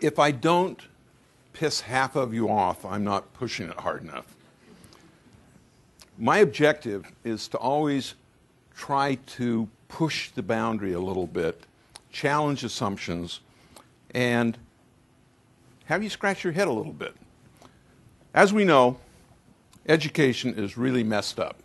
if I don't piss half of you off, I'm not pushing it hard enough. My objective is to always try to push the boundary a little bit, challenge assumptions, and have you scratch your head a little bit. As we know, education is really messed up.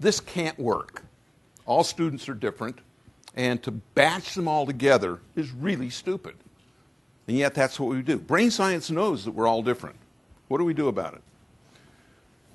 This can't work. All students are different, and to batch them all together is really stupid. And yet, that's what we do. Brain science knows that we're all different. What do we do about it?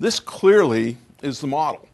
This clearly is the model.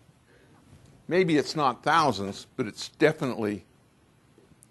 Maybe it's not thousands, but it's definitely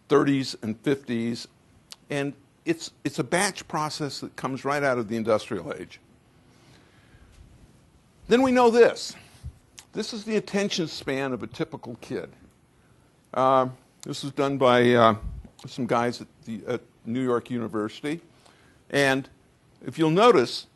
30s and 50s. And it's, it's a batch process that comes right out of the industrial age. Then we know this this is the attention span of a typical kid. Uh, this was done by uh, some guys at, the, at New York University. And if you'll notice,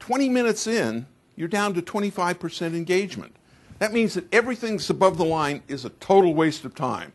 20 minutes in, you're down to 25% engagement. That means that everything that's above the line is a total waste of time.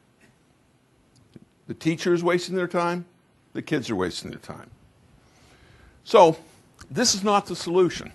The teacher is wasting their time, the kids are wasting their time. So, this is not the solution.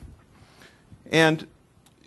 And,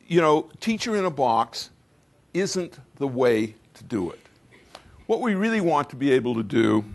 you know, teacher in a box isn't the way to do it. What we really want to be able to do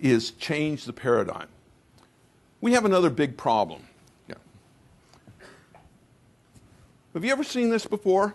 is change the paradigm. We have another big problem. Yeah. Have you ever seen this before?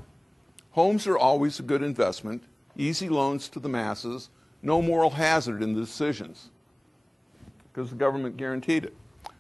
Homes are always a good investment, easy loans to the masses, no moral hazard in the decisions because the government guaranteed it.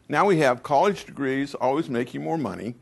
Now we have college degrees always you more money,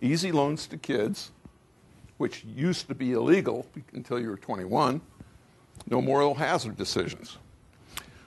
easy loans to kids, which used to be illegal until you were 21, no moral hazard decisions.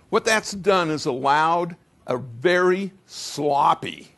What that's done is allowed a very sloppy,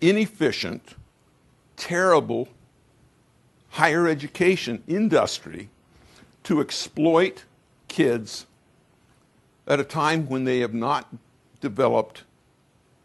inefficient, terrible higher education industry to exploit kids at a time when they have not developed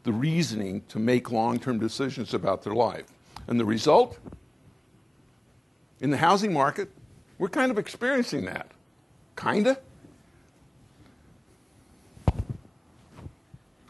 the reasoning to make long term decisions about their life. And the result? In the housing market, we're kind of experiencing that. Kinda?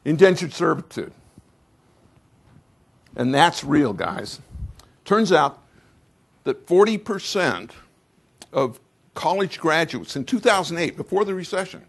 Indentured servitude. And that's real, guys. Turns out that 40% of college graduates in 2008, before the recession,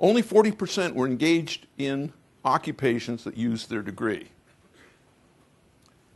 only 40% were engaged in occupations that used their degree.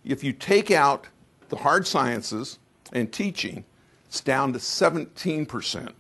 If you take out the hard sciences and teaching, it's down to 17%.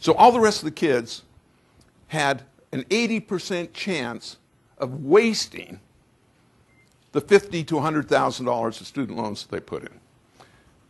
So all the rest of the kids had an 80% chance of wasting the fifty to $100,000 of student loans that they put in.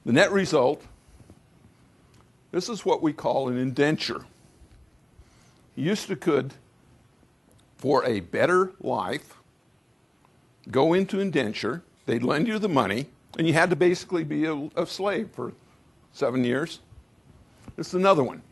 The net result this is what we call an indenture. You used to could, for a better life, go into indenture, they'd lend you the money, and you had to basically be a, a slave for seven years. This is another one.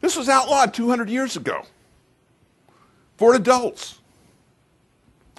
This was outlawed 200 years ago for adults.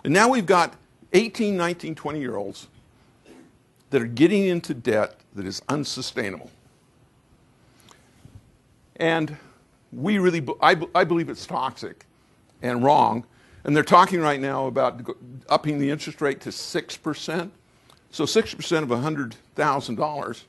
And now we've got 18, 19, 20 year olds that are getting into debt that is unsustainable. And we really, I, I believe it's toxic and wrong. And they're talking right now about upping the interest rate to 6%. So 6% of $100,000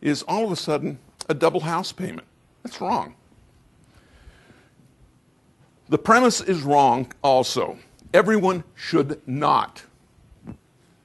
is all of a sudden a double house payment. That's wrong. The premise is wrong also. Everyone should not,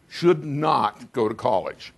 should not go to college.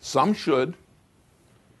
Some should,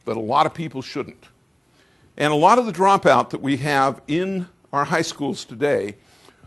but a lot of people shouldn't. And a lot of the dropout that we have in our high schools today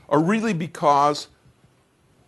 are really because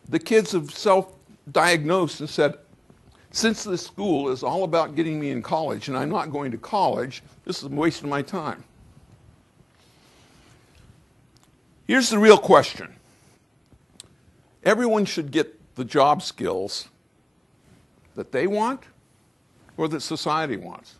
the kids have self diagnosed and said, since this school is all about getting me in college and I'm not going to college, this is a waste of my time. Here's the real question everyone should get the job skills that they want or that society wants.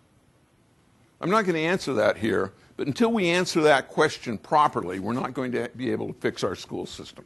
I'm not going to answer that here, but until we answer that question properly, we're not going to be able to fix our school system.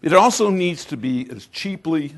It also needs to be as cheaply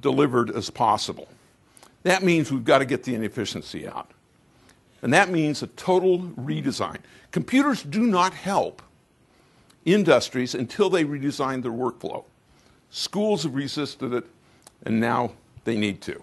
delivered as possible. That means we've got to get the inefficiency out. And that means a total redesign. Computers do not help industries until they redesigned their workflow. Schools have resisted it, and now they need to.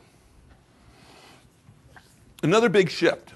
Another big shift.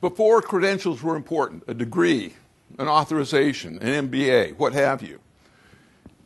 Before credentials were important, a degree, an authorization, an MBA, what have you.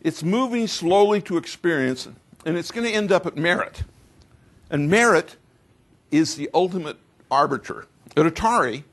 It's moving slowly to experience, and it's going to end up at merit. And merit is the ultimate arbiter. At Atari,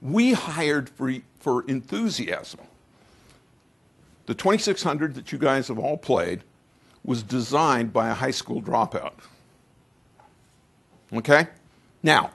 we hired for, for enthusiasm. The 2600 that you guys have all played was designed by a high school dropout. Okay? Now,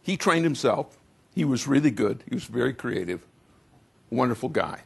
he trained himself. He was really good. He was very creative. Wonderful guy.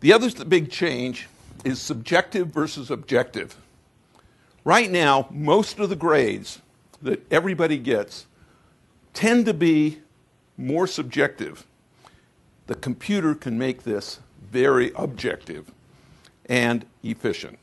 The other big change is subjective versus objective. Right now, most of the grades that everybody gets tend to be more subjective. The computer can make this very objective and efficient.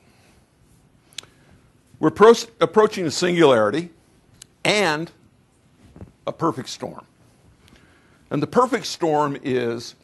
We're pro- approaching a singularity and a perfect storm. And the perfect storm is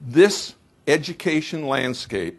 this education landscape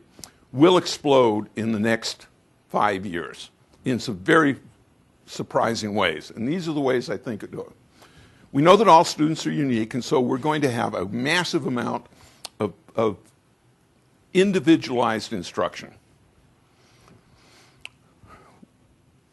will explode in the next five years in some very surprising ways. And these are the ways I think it do it. We know that all students are unique, and so we're going to have a massive amount of, of individualized instruction.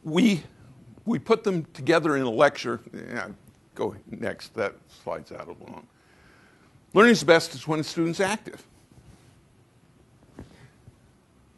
We, we put them together in a lecture. Yeah, go next. That slides out a little. Learning is best is when a student's active.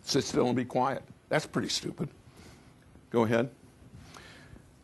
Sit still and be quiet. That's pretty stupid. Go ahead.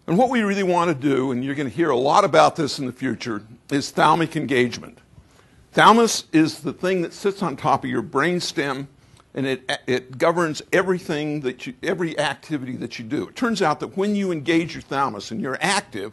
And what we really want to do, and you're going to hear a lot about this in the future, is thalamic engagement. Thalamus is the thing that sits on top of your brainstem and it, it governs everything that you, every activity that you do. It turns out that when you engage your thalamus and you're active,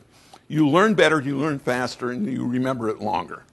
you learn better, you learn faster, and you remember it longer.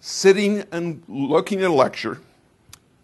Sitting and looking at a lecture,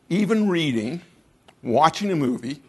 even reading, watching a movie,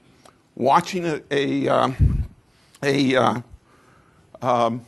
watching a, a, um, a, uh, um,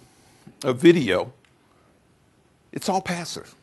a video, it's all passive.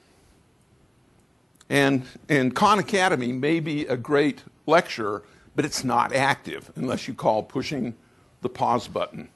And, and Khan Academy may be a great lecture, but it's not active unless you call pushing the pause button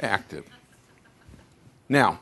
active. Now,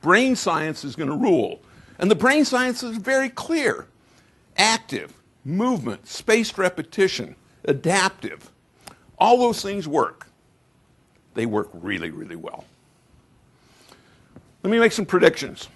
brain science is going to rule. And the brain science is very clear active, movement, spaced repetition, adaptive. All those things work. They work really, really well. Let me make some predictions.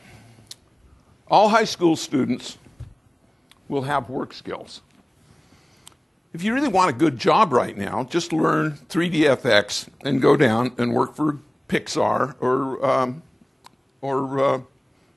All high school students will have work skills. If you really want a good job right now, just learn 3DFX and go down and work for Pixar or, um, or uh,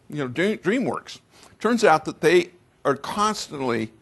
you know, DreamWorks. Turns out that they are constantly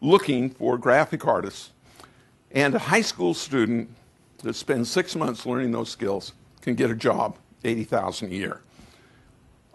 looking for graphic artists and a high school student that spends six months learning those skills can get a job, 80000 a year.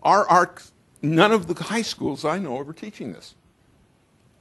Our, our, none of the high schools I know are teaching this.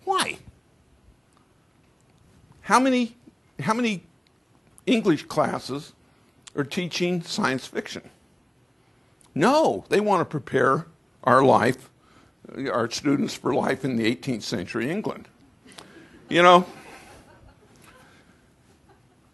Why? How many, how many English classes are teaching science fiction? No, they want to prepare our life, our students for life in the 18th century England. You know,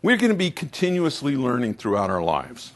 we're going to be continuously learning throughout our lives.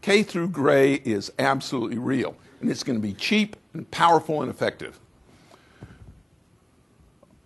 K through gray is absolutely real, and it's going to be cheap and powerful and effective.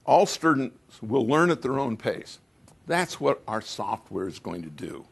All students will learn at their own pace. That's what our software is going to do,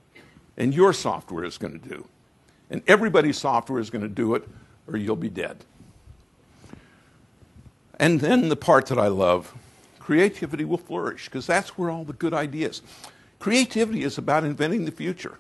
and your software is going to do. And everybody's software is going to do it, or you'll be dead. And then the part that I love creativity will flourish, because that's where all the good ideas. Creativity is about inventing the future.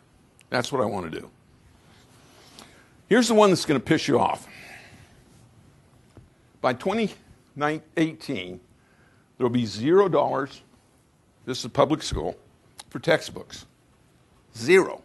That's what I want to do. Here's the one that's going to piss you off. By 2018, there will be zero dollars, this is a public school, for textbooks. Zero.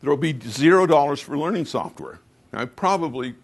There will be zero dollars for learning software. Now, I probably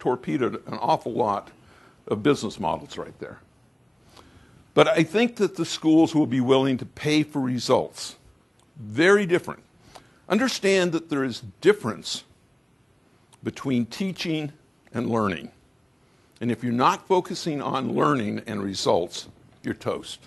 torpedoed an awful lot of business models right there. But I think that the schools will be willing to pay for results. Very different. Understand that there is difference between teaching and learning. And if you're not focusing on learning and results, you're toast.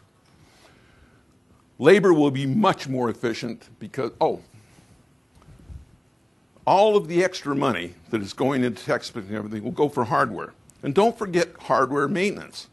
Labor will be much more efficient because, oh, all of the extra money that is going into textbooks and everything will go for hardware. And don't forget hardware maintenance.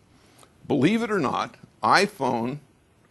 Believe it or not, iPhone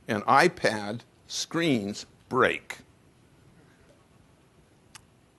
and iPad screens break.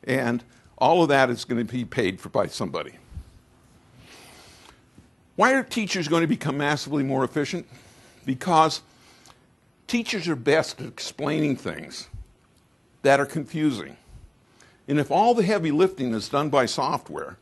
And all of that is going to be paid for by somebody. Why are teachers going to become massively more efficient? Because teachers are best at explaining things that are confusing. And if all the heavy lifting is done by software,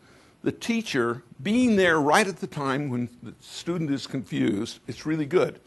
the teacher being there right at the time when the student is confused, it's really good.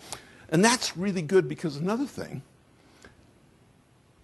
And that's really good because another thing,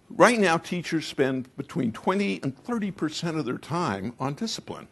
right now teachers spend between 20 and 30% of their time on discipline.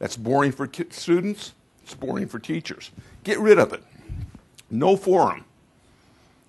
That's boring for students, it's boring for teachers. Get rid of it. No forum.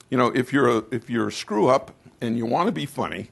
You know, if you're a, if you're a screw up and you want to be funny,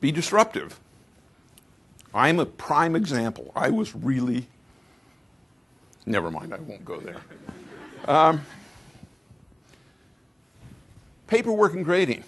be disruptive. I'm a prime example. I was really, never mind, I won't go there. Um, paperwork and grading.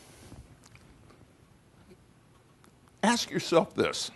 Ask yourself this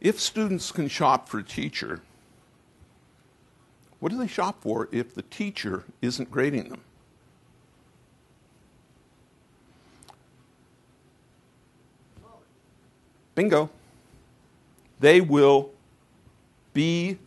if students can shop for a teacher, what do they shop for if the teacher isn't grading them? Bingo. They will be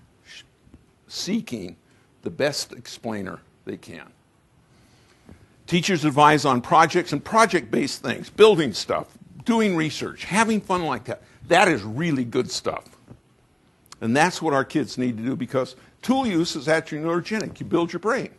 seeking the best explainer they can. Teachers advise on projects and project based things, building stuff, doing research, having fun like that. That is really good stuff. And that's what our kids need to do because tool use is actually neurogenic. You build your brain.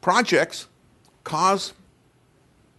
Projects cause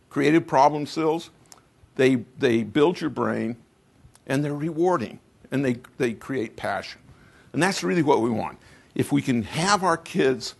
creative problem skills, they, they build your brain, and they're rewarding, and they, they create passion. And that's really what we want. If we can have our kids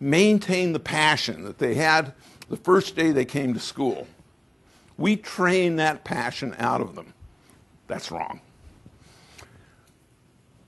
maintain the passion that they had the first day they came to school, we train that passion out of them. That's wrong.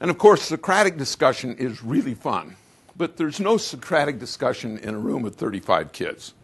And of course, Socratic discussion is really fun, but there's no Socratic discussion in a room with 35 kids.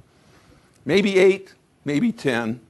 Maybe eight, maybe 10,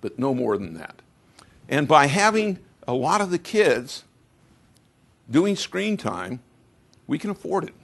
but no more than that. And by having a lot of the kids doing screen time, we can afford it.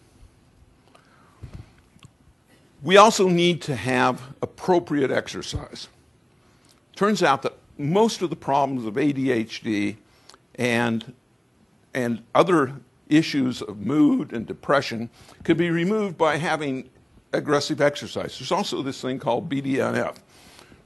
We also need to have appropriate exercise. Turns out that most of the problems of ADHD and, and other issues of mood and depression could be removed by having aggressive exercise. There's also this thing called BDNF,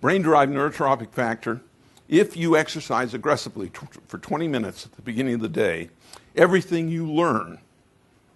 brain derived neurotrophic factor. If you exercise aggressively for 20 minutes at the beginning of the day, everything you learn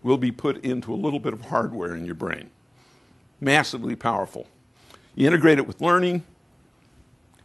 will be put into a little bit of hardware in your brain. Massively powerful. You integrate it with learning,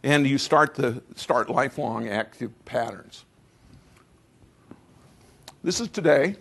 and you start to start lifelong active patterns. This is today.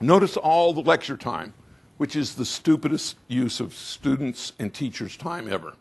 Notice all the lecture time, which is the stupidest use of students' and teachers' time ever.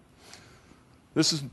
This is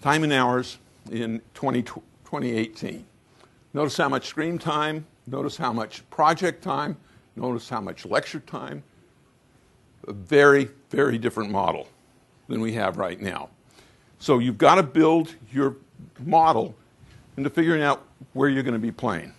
time in hours in 20, 2018. Notice how much screen time, notice how much project time, notice how much lecture time. A very, very different model than we have right now. So you've got to build your model into figuring out where you're going to be playing.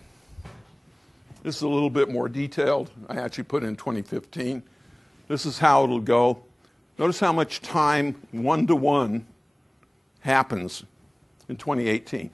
This is a little bit more detailed. I actually put in 2015. This is how it'll go. Notice how much time one to one happens in 2018.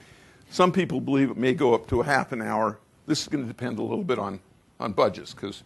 Some people believe it may go up to a half an hour. This is going to depend a little bit on, on budgets because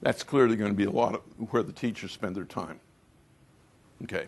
that's clearly going to be a lot of where the teachers spend their time. Okay.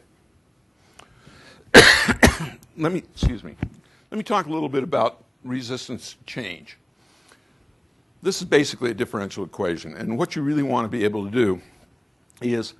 Let me, excuse me. Let me talk a little bit about resistance change. This is basically a differential equation, and what you really want to be able to do is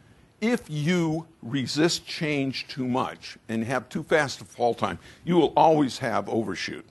if you resist change too much and have too fast a fall time, you will always have overshoot.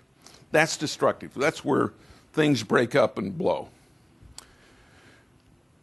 That's destructive. That's where things break up and blow.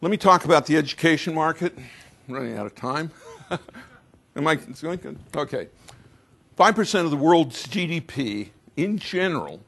Let me talk about the education market. I'm running out of time. Am I going? Okay. 5% of the world's GDP in general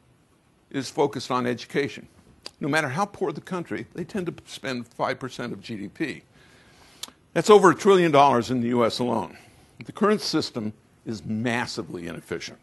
is focused on education. No matter how poor the country, they tend to spend 5% of GDP. That's over a trillion dollars in the US alone. The current system is massively inefficient.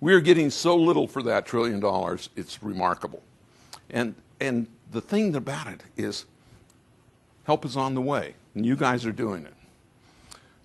We are getting so little for that trillion dollars, it's remarkable. And, and the thing about it is, help is on the way, and you guys are doing it.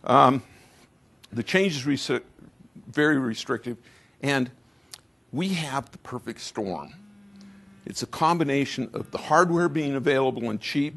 Um, the change is very restrictive, and we have the perfect storm. It's a combination of the hardware being available and cheap,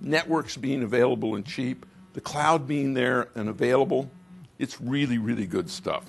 networks being available and cheap, the cloud being there and available. It's really, really good stuff.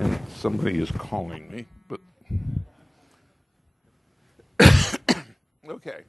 And somebody is calling me, but. okay.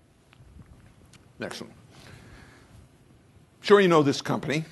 Next one. Sure, you know this company.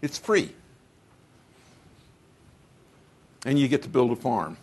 It's free. And you get to build a farm.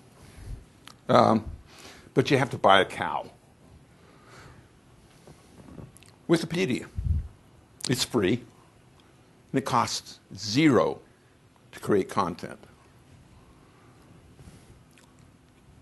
Um, but you have to buy a cow. Wikipedia. It's free. And it costs zero to create content.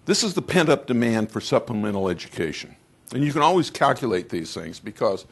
This is the pent up demand for supplemental education. And you can always calculate these things because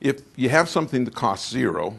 if you have something that costs zero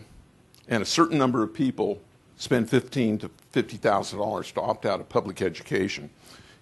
and a certain number of people spend fifteen to fifty thousand dollars to opt out of public education,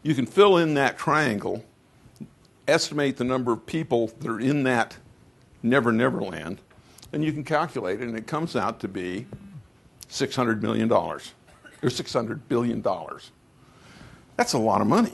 you can fill in that triangle, estimate the number of people that are in that never never land, and you can calculate it, and it comes out to be six hundred million dollars or six hundred billion dollars. That's a lot of money.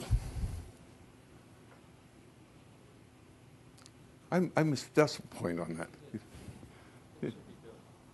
I, I missed a decimal point on that.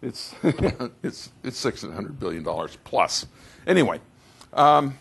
It's, it's, it's $600 billion plus. Anyway, um,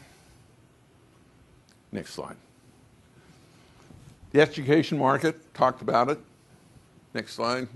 next slide. The education market, talked about it. Next slide.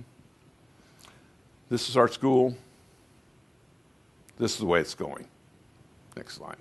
This is our school. This is the way it's going. Next slide.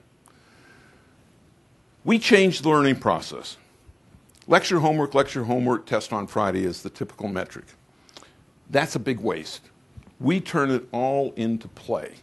We changed the learning process. Lecture homework, lecture homework, test on Friday is the typical metric. That's a big waste we turn it all into play.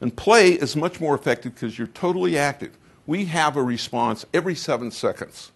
And play is much more effective because you're totally active. We have a response every seven seconds.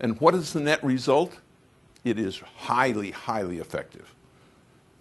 And what is the net result? It is highly, highly effective.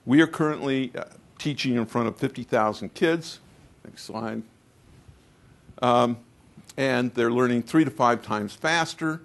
We are currently uh, teaching in front of 50,000 kids. Next slide. Um, and they're learning three to five times faster,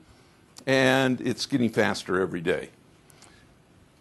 and it's getting faster every day.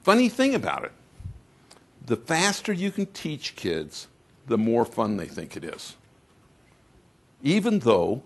Funny thing about it the faster you can teach kids, the more fun they think it is. Even though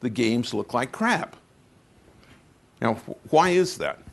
the games look like crap. Now, why is that?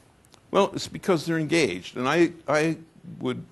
Well, it's because they're engaged. And I, I would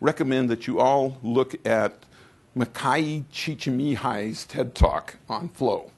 recommend that you all look at Mihaly Csikszentmihalyi's TED Talk on flow.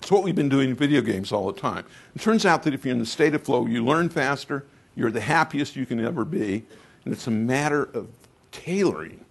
It's what we've been doing in video games all the time. It turns out that if you're in the state of flow, you learn faster, you're the happiest you can ever be, and it's a matter of tailoring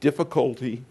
difficulty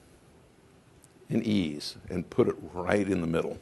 and ease and put it right in the middle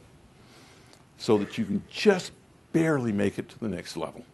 so that you can just barely make it to the next level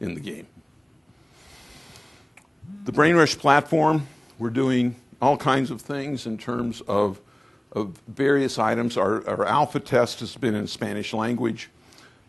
in the game. The BrainRush platform, we're doing all kinds of things in terms of, of various items. Our, our alpha test has been in Spanish language,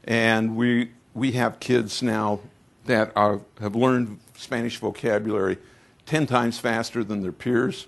and we, we have kids now that are, have learned Spanish vocabulary 10 times faster than their peers.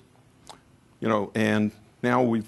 You know, and now we'd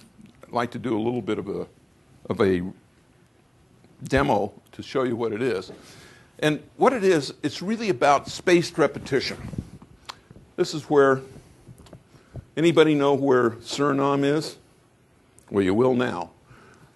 like to do a little bit of a, of a demo to show you what it is. And what it is, it's really about spaced repetition. This is where, anybody know where Suriname is? Well, you will now.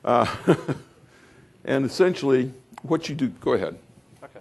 Uh, and essentially, what you do, go ahead. Okay.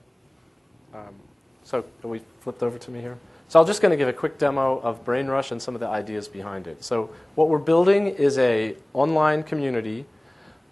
So can we flipped over to me here? So I'm just going to give a quick demo of BrainRush and some of the ideas behind it. So what we're building is a online community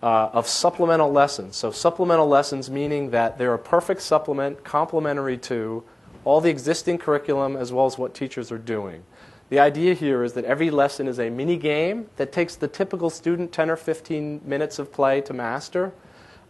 uh, of supplemental lessons. So supplemental lessons meaning that they're a perfect supplement complementary to all the existing curriculum as well as what teachers are doing. The idea here is that every lesson is a mini game that takes the typical student 10 or 15 minutes of play to master,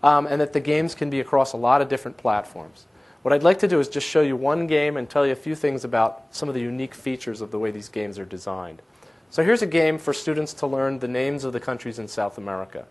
um, and that the games can be across a lot of different platforms. What I'd like to do is just show you one game and tell you a few things about some of the unique features of the way these games are designed. So here's a game for students to learn the names of the countries in South America.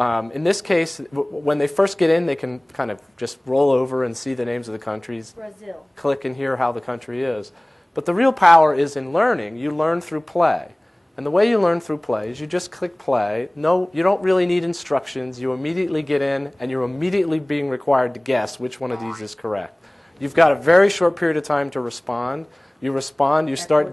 Um, in this case, w- when they first get in, they can kind of just roll over and see the names of the countries, Brazil. click and hear how the country is. But the real power is in learning. You learn through play. And the way you learn through play is you just click play. No, you don't really need instructions. You immediately get in, and you're immediately being required to guess which one of these is correct. You've got a very short period of time to respond. You respond, you start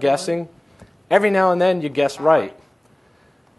guessing. Every now and then, you guess right.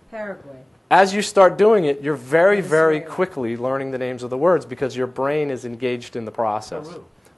Paraguay. As you start doing it, you're very, very quickly learning the names of the words because your brain is engaged in the process.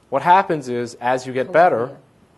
What happens is, as you get better,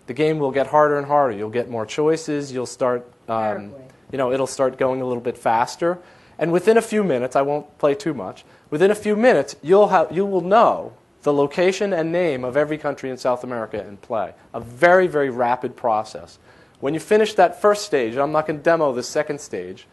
the game will get harder and harder. You'll get more choices. You'll start, um, you know, it'll start going a little bit faster. And within a few minutes, I won't play too much. Within a few minutes, you'll have, you will know the location and name of every country in South America in play. A very, very rapid process. When you finish that first stage, I'm not going to demo the second stage.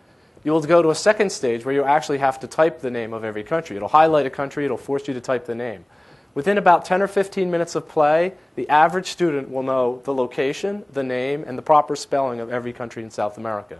You will go to a second stage where you actually have to type the name of every country. It'll highlight a country, it'll force you to type the name. Within about 10 or 15 minutes of play, the average student will know the location, the name, and the proper spelling of every country in South America.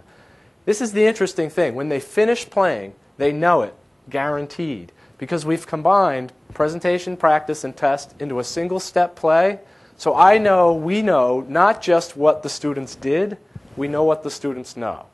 This is the interesting thing. When they finish playing, they know it, guaranteed, because we've combined presentation, practice, and test into a single step play. So I know, we know, not just what the students did, we know what the students know.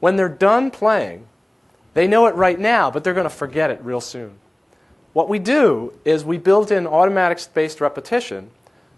When they're done playing, they know it right now, but they're going to forget it real soon. What we do is we build in automatic spaced repetition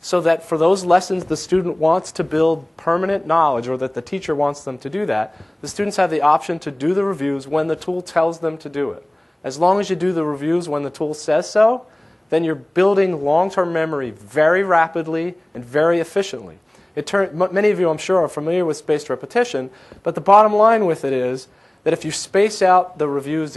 so that for those lessons the student wants to build permanent knowledge or that the teacher wants them to do that, the students have the option to do the reviews when the tool tells them to do it. As long as you do the reviews when the tool says so, then you're building long term memory very rapidly and very efficiently. Turn, many of you, I'm sure, are familiar with spaced repetition, but the bottom line with it is that if you space out the reviews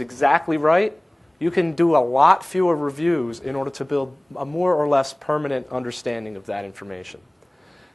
exactly right, you can do a lot fewer reviews in order to build a more or less permanent understanding of that information.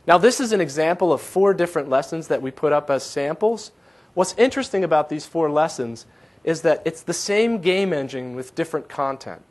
Now, this is an example of four different lessons that we put up as samples. What's interesting about these four lessons is that it's the same game engine with different content.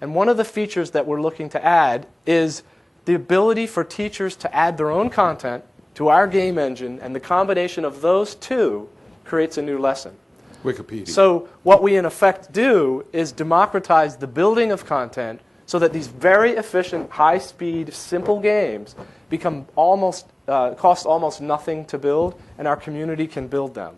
And one of the features that we're looking to add is the ability for teachers to add their own content to our game engine, and the combination of those two creates a new lesson. Wikipedia. So, what we in effect do is democratize the building of content so that these very efficient, high speed, simple games become almost, uh, cost almost nothing to build, and our community can build them.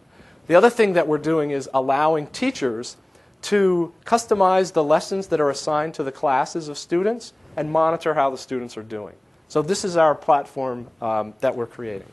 The other thing that we're doing is allowing teachers to customize the lessons that are assigned to the classes of students and monitor how the students are doing. So, this is our platform um, that we're creating.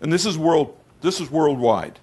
And this is world this is worldwide.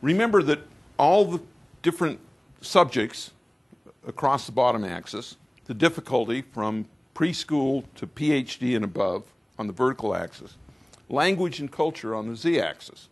Remember that all the different subjects across the bottom axis, the difficulty from preschool to PhD and above on the vertical axis, language and culture on the z axis.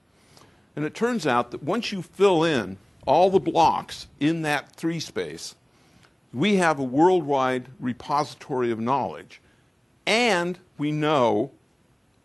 And it turns out that once you fill in all the blocks in that three space, we have a worldwide repository of knowledge. And we know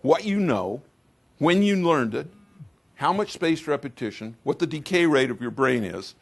what you know, when you learned it, how much spaced repetition, what the decay rate of your brain is,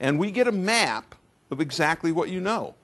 and we get a map of exactly what you know.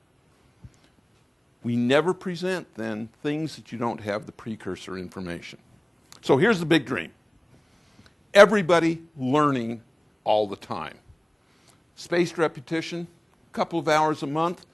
We never present then things that you don't have the precursor information. So here's the big dream everybody learning all the time. Spaced repetition, couple of hours a month,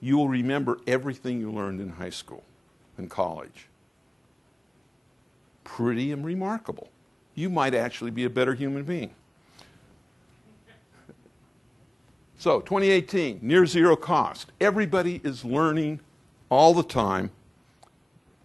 you will remember everything you learned in high school and college. Pretty and remarkable. You might actually be a better human being. So, 2018, near zero cost. Everybody is learning all the time,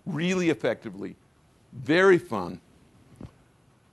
really effectively, very fun,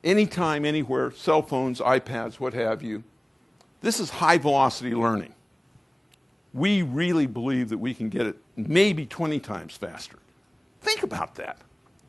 anytime, anywhere, cell phones, iPads, what have you. This is high velocity learning. We really believe that we can get it maybe 20 times faster. Think about that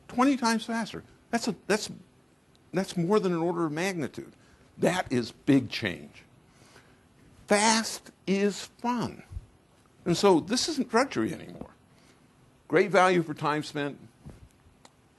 20 times faster. That's, a, that's, that's more than an order of magnitude. That is big change. Fast is fun. And so this isn't drudgery anymore. Great value for time spent.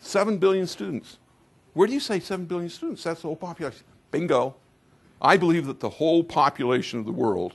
7 billion students. Where do you say 7 billion students? That's the whole population. Bingo. I believe that the whole population of the world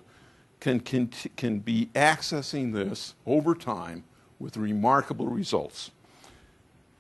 can, can, can be accessing this over time with remarkable results.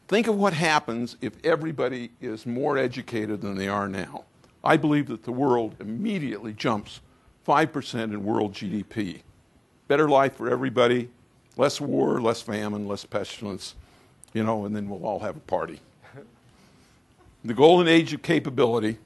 Think of what happens if everybody is more educated than they are now. I believe that the world immediately jumps 5% in world GDP. Better life for everybody, less war, less famine, less pestilence, you know, and then we'll all have a party. the golden age of capability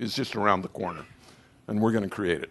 is just around the corner, and we're going to create it.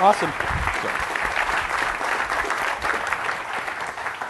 Awesome.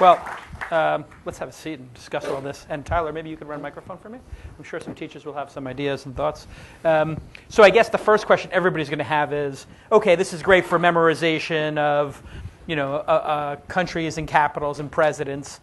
Well, um, let's have a seat and discuss all this. And Tyler, maybe you could run a microphone for me. I'm sure some teachers will have some ideas and thoughts. Um, so I guess the first question everybody's going to have is, okay, this is great for memorization of, you know, uh, uh, countries and capitals and presidents.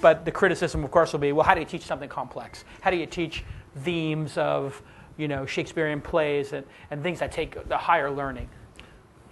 But the criticism, of course, will be, well, how do you teach something complex? How do you teach themes of, you know, Shakespearean plays and, and things that take the higher learning?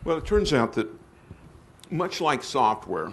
Well, it turns out that much like software,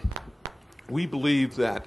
we believe that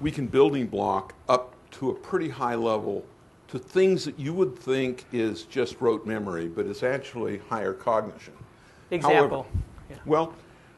we can building block up to a pretty high level to things that you would think is just rote memory, but it's actually higher cognition. Example. However, yeah. Well,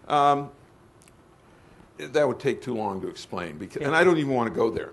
um, that would take too long to explain, because, yeah. and I don't even want to go there.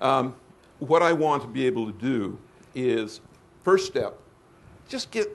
Um, what I want to be able to do is, first step, just get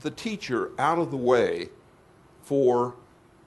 the teacher out of the way for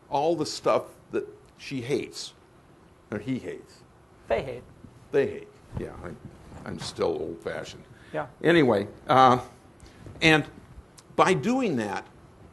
all the stuff that she hates or he hates. They hate. They hate. Yeah, I, am still old fashioned. Yeah. Anyway, uh, and by doing that,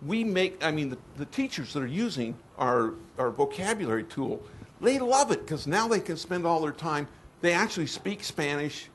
we make, I mean, the, the teachers that are using our, our vocabulary tool, they love it because now they can spend all their time. They actually speak Spanish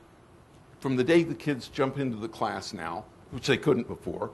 from the day the kids jump into the class now, which they couldn't before.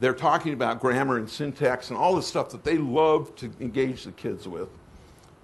They're talking about grammar and syntax and all the stuff that they love to engage the kids with.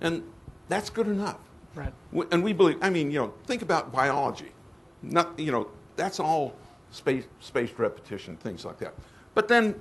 And that's good enough. Right. And we believe, I mean, you know, think about biology. Not, you know, that's all space, spaced repetition, things like that. But then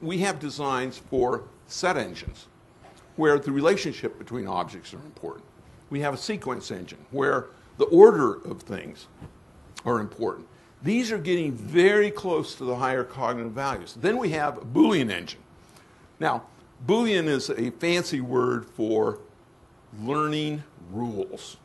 we have designs for set engines where the relationship between objects are important. We have a sequence engine where the order of things are important. These are getting very close to the higher cognitive values. Then we have a Boolean engine. Now, Boolean is a fancy word for learning rules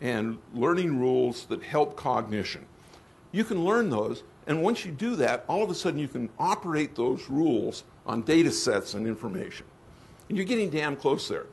and learning rules that help cognition. You can learn those, and once you do that, all of a sudden you can operate those rules on data sets and information. And you're getting damn close there.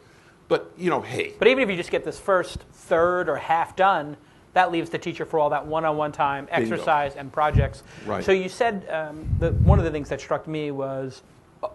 But, you know, hey. But even if you just get this first third or half done, that leaves the teacher for all that one-on-one time, exercise, and projects. Right. So you said um, that one of the things that struck me was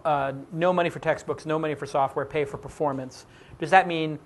uh, no money for textbooks, no money for software, pay for performance. Does that mean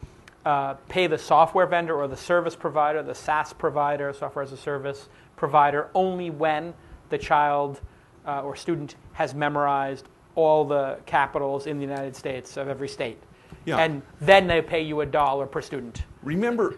uh, pay the software vendor or the service provider, the SaaS provider, software as a service provider, only when the child uh, or student has memorized all the capitals in the United States of every state. Yeah. And then they pay you a dollar per student. Remember,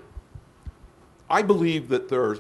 I believe that there are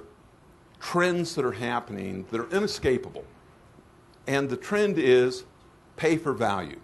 trends that are happening that are inescapable. And the trend is pay for value.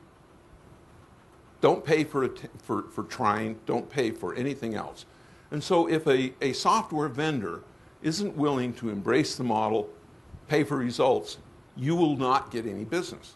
Don't pay for, for, for trying, don't pay for anything else. And so, if a, a software vendor isn't willing to embrace the model, pay for results, you will not get any business.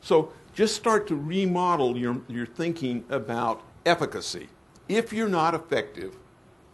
So, just start to remodel your, your thinking about efficacy. If you're not effective,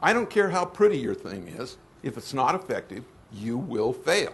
I don't care how pretty your thing is, if it's not effective, you will fail.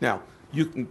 Now, you can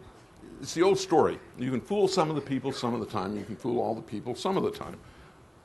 it's the old story. You can fool some of the people some of the time. You can fool all the people some of the time.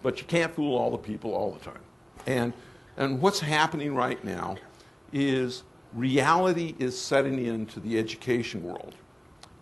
But you can't fool all the people all the time. And, and what's happening right now is reality is setting into the education world.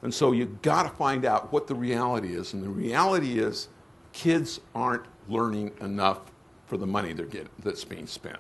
And so you've got to find out what the reality is. And the reality is kids aren't learning enough for the money they're getting, that's being spent.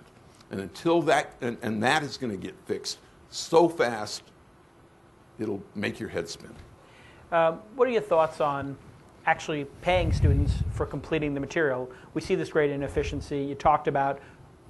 And until that, and, and that is going to get fixed so fast, it'll make your head spin. Um, what are your thoughts on actually paying students for completing the material? We see this great inefficiency. You talked about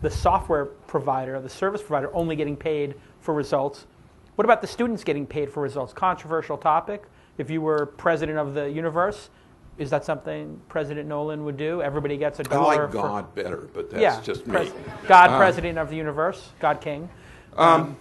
the software provider, the service provider, only getting paid for results. What about the students getting paid for results? Controversial topic. If you were president of the universe, is that something President Nolan would do? Everybody gets a dollar. I like God for, better, but that's yeah, just me. Pres- God, um, president of the universe, God King. Um, um,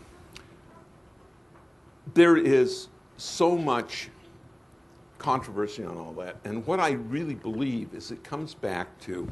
there is so much controversy on all that. And what I really believe is it comes back to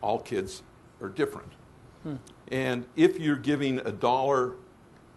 all kids are different. Hmm. And if you're giving a dollar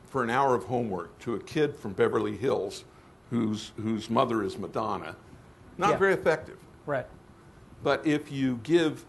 for an hour of homework to a kid from Beverly Hills whose, whose mother is Madonna, not Yeah. very effective. Right. But if you give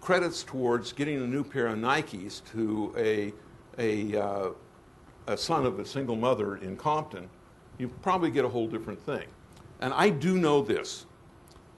credits towards getting a new pair of Nikes to a, a, uh, a son of a single mother in Compton, you probably get a whole different thing. And I do know this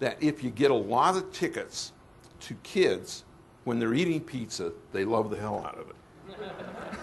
that if you get a lot of tickets to kids when they're eating pizza, they love the hell out of it.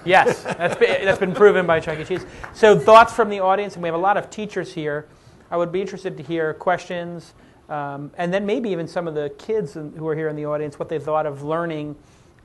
Yes, that's been, that's been proven by Chuck E. Cheese. So, thoughts from the audience, and we have a lot of teachers here. I would be interested to hear questions, um, and then maybe even some of the kids in- who are here in the audience, what they thought of learning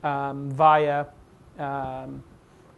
um, via um,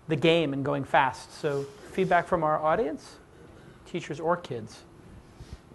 the game and going fast. So, feedback from our audience, teachers or kids.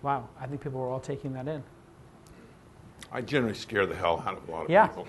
Wow, I think people were all taking that in. I generally scare the hell out of a lot of Yeah. people.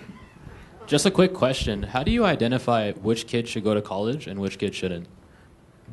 Just a quick question. How do you identify which kids should go to college and which kids shouldn't?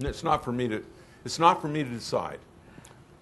It's not for me to, it's not for me to decide.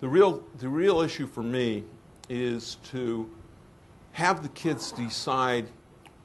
The real, the real issue for me is to have the kids decide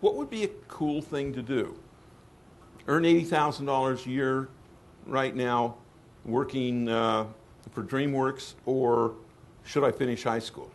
what would be a cool thing to do. Earn $80,000 a year right now working uh, for DreamWorks, or should I finish high school?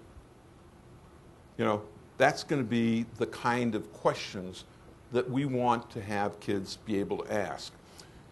You know, that's going to be the kind of questions that we want to have kids be able to ask.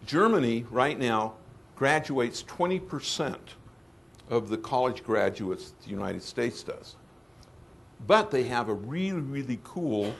Germany, right now, graduates 20% of the college graduates the United States does. But they have a really, really cool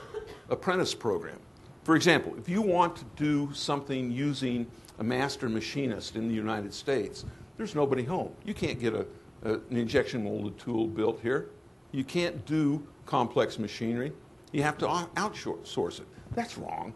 apprentice program. For example, if you want to do something using a master machinist in the United States, there's nobody home. You can't get a, a- an injection molded tool built here. You can't do complex machinery. You have to outsource it. That's wrong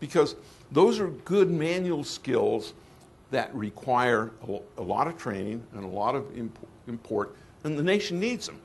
because those are good manual skills that require a, a lot of training and a lot of import, and the nation needs them.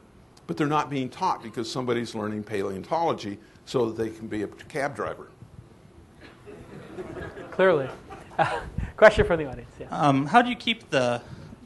But they're not being taught because somebody's learning paleontology so that they can be a cab driver. Clearly. question from the audience, yeah. Um, how do you keep the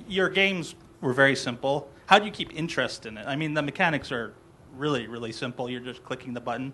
your games were very simple. How do you keep interest in it? I mean, the mechanics are really really simple. You're just clicking the button,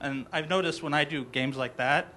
and I've noticed when I do games like that,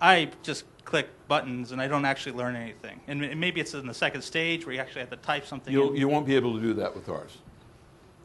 I just click buttons and I don't actually learn anything. And maybe it's in the second stage where you actually have to type something. You'll, in. you won't be able to do that with ours.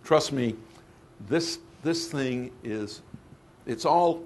Trust me, this, this thing is, it's all,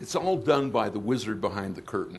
it's all done by the wizard behind the curtain.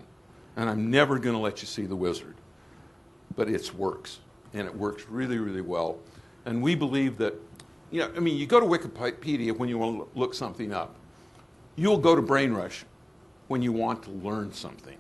And I'm never going to let you see the wizard. But it works, and it works really, really well. And we believe that, you know, I mean, you go to Wikipedia when you want to look something up. You'll go to BrainRush when you want to learn something.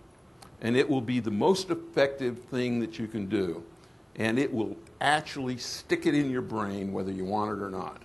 And it will be the most effective thing that you can do. And it will actually stick it in your brain whether you want it or not.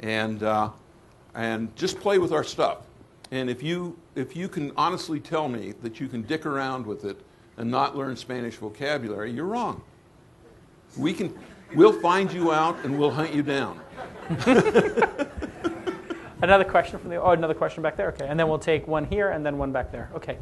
And, uh, and just play with our stuff. And if you, if you can honestly tell me that you can dick around with it and not learn Spanish vocabulary, you're wrong. We can, we'll find you out and we'll hunt you down. Another question from the, oh, another question back there, okay. And then we'll take one here and then one back there, okay.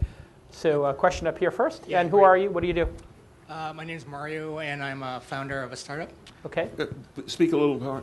So uh, question up here first, Yeah, and who great. are you, what do you do? Uh, my name is Mario, and I'm a founder of a startup. Okay, Uh, Speak a little more.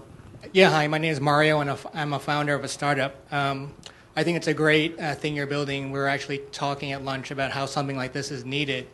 Yeah, hi, my name is Mario, and I'm a founder of a startup. Um, I think it's a great uh, thing you're building. We were actually talking at lunch about how something like this is needed.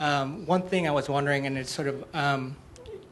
Um, one thing I was wondering, and it sort of um,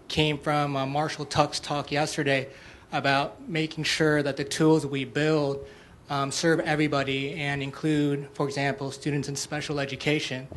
came from uh, Marshall Tuck's talk yesterday about making sure that the tools we build um, serve everybody and include, for example, students in special education.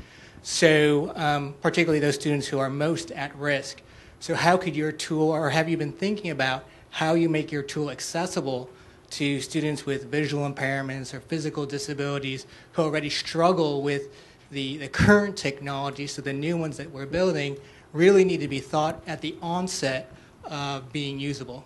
So, um, particularly those students who are most at risk. So, how could your tool, or have you been thinking about how you make your tool accessible to students with visual impairments or physical disabilities who already struggle with the, the current technology? So, the new ones that we're building really need to be thought at the onset of being usable.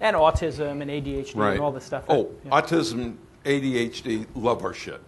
And autism and ADHD and all this stuff. Oh, Yeah. autism, ADHD, love our shit.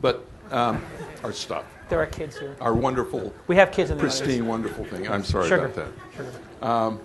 But um, our stuff, There are kids here. our wonderful, We have kids in the pristine, audience. wonderful thing. I'm sorry Sugar. about that. Sugar.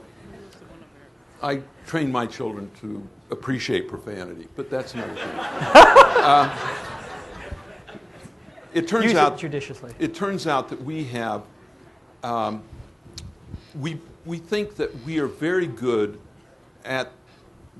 I train my children to appreciate profanity, but that's another thing. Uh, it turns Use out it judiciously. it turns out that we have um, we we think that we are very good at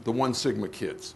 the one sigma kids.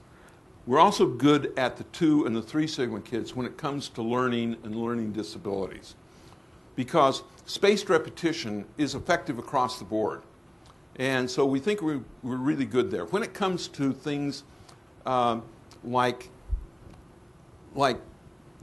We're also good at the two and the three sigma kids when it comes to learning and learning disabilities. because spaced repetition is effective across the board. And so we think we're, we're really good there. When it comes to things um, like, like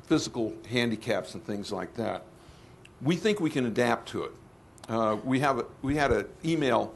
physical handicaps and things like that, we think we can adapt to it. Uh, we, have a, we had an email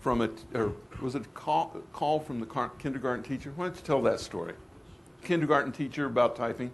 from a, or was it a call, call from the kindergarten teacher? Why don't you tell that story? Kindergarten teacher about typing?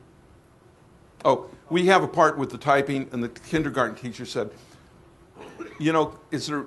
Oh, we have a part with the typing, and the kindergarten teacher said, You know, is there,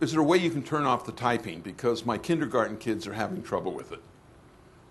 is there a way you can turn off the typing? Because my kindergarten kids are having trouble with it.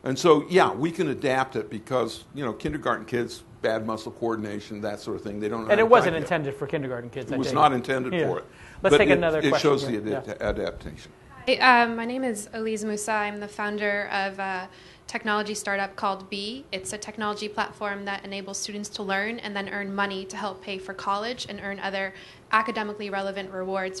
And so, yeah, we can adapt it because, you know, kindergarten kids, bad muscle coordination, that sort of thing, they don't know And it wasn't type yet. intended for kindergarten kids. I It was take not intended Yeah. for it. Let's But take it- another It question shows here. the Yeah. adaptation. Hi, um, my name is Elise Musa. I'm the founder of a technology startup called Bee. It's a technology platform that enables students to learn and then earn money to help pay for college and earn other academically relevant rewards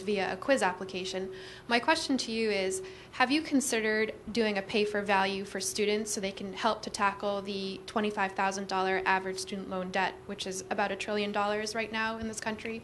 via a quiz application. My question to you is Have you considered doing a pay for value for students so they can help to tackle the $25,000 average student loan debt, which is about a trillion dollars right now in this country?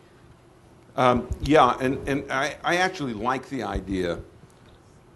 Um, yeah, and, and I, I actually like the idea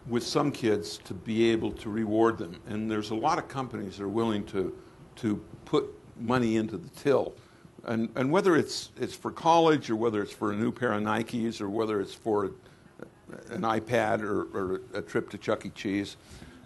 with some kids to be able to reward them. And there's a lot of companies that are willing to, to put money into the till. And, and whether it's, it's for college or whether it's for a new pair of Nikes or whether it's for an iPad or, or a trip to Chuck E. Cheese.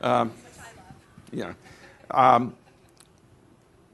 Um, yeah. Um,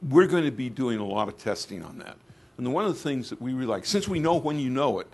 we're going to be doing a lot of testing on that. And one of the things that we really like, since we know when you know it,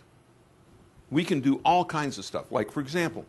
we can do all kinds of stuff. Like, for example,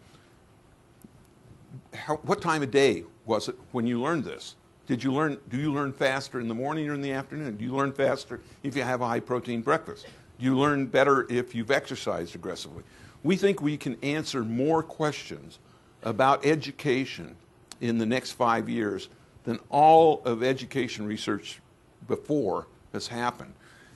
how, what time of day was it when you learned this? Did you learn? Do you learn faster in the morning or in the afternoon? Do you learn faster if you have a high protein breakfast? Do you learn better if you've exercised aggressively? We think we can answer more questions about education in the next five years than all of education research before has happened.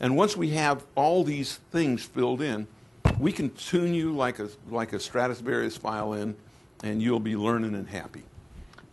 And once we have all these things filled in, we can tune you like a, like a Stradivarius violin, and you'll be learning and happy.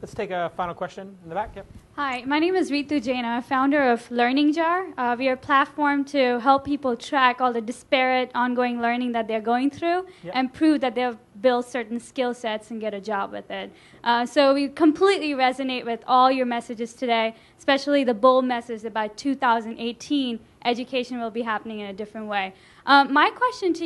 Let's take a final question in the back. Yep. Hi, my name is Ritu Jaina, founder of Learning Jar. Uh, we are a platform to help people track all the disparate ongoing learning that they're going through Yep. and prove that they've built certain skill sets and get a job with it. Uh, so we completely resonate with all your messages today, especially the bold message that by 2018, education will be happening in a different way. Um, my question to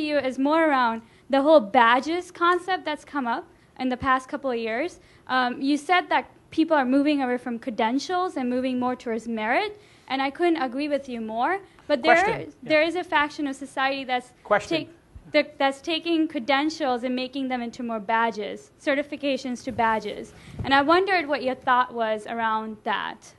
you is more around the whole badges concept that's come up in the past couple of years. Um, you said that people are moving away from credentials and moving more towards merit, and I couldn't agree with you more. But there, Question. Yeah. there is a faction of society that's Question. that, that's taking credentials and making them into more badges, certifications to badges. And I wondered what your thought was around that.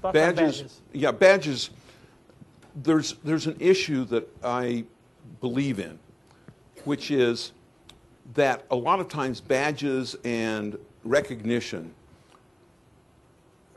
Badges, badges? yeah, badges. There's there's an issue that I believe in, which is that a lot of times badges and recognition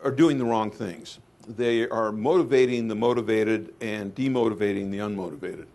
are doing the wrong things. They are motivating the motivated and demotivating the unmotivated.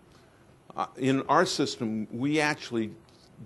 Uh, in our system, we actually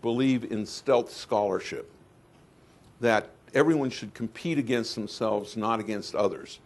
believe in stealth scholarship that everyone should compete against themselves, not against others.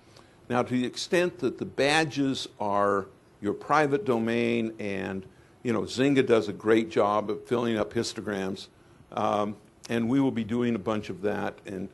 Now, to the extent that the badges are your private domain, and you know, Zynga does a great job of filling up histograms, um, and we will be doing a bunch of that. And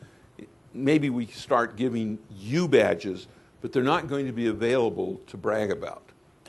maybe we start giving you badges, but they're not going to be available to brag about,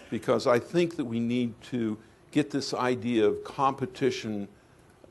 because I think that we need to get this idea of competition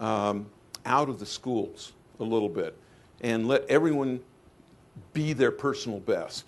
um, out of the schools a little bit and let everyone be their personal best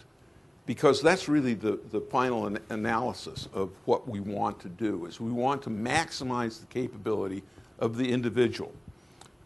because that's really the, the final an- analysis of what we want to do is we want to maximize the capability of the individual.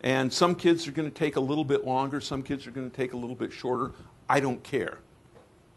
And some kids are going to take a little bit longer some kids are going to take a little bit shorter. I don't care.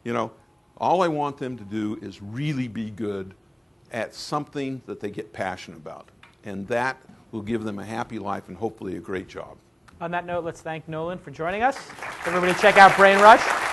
You know all i want them to do is really be good at something that they get passionate about. And that will give them a happy life and hopefully a great job. On that note, let's thank Nolan for joining us. Everybody check out Brain Rush.